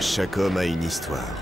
Chaque homme a une histoire.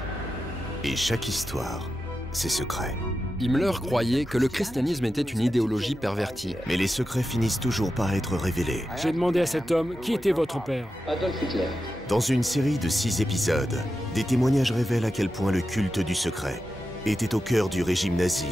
Et chaque histoire, ses secrets. Himmler croyait que le christianisme était une idéologie pervertie. Mais les secrets finissent toujours par être révélés. J'ai demandé à cet homme qui était votre père? Adolf Hitler. Dans une série de six épisodes, des témoignages révèlent à quel point le culte du secret était au cœur du régime nazi,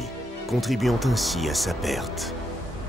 contribuant ainsi à sa perte.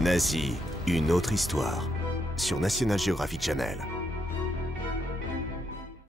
Nazi, une autre histoire, sur National Geographic Channel.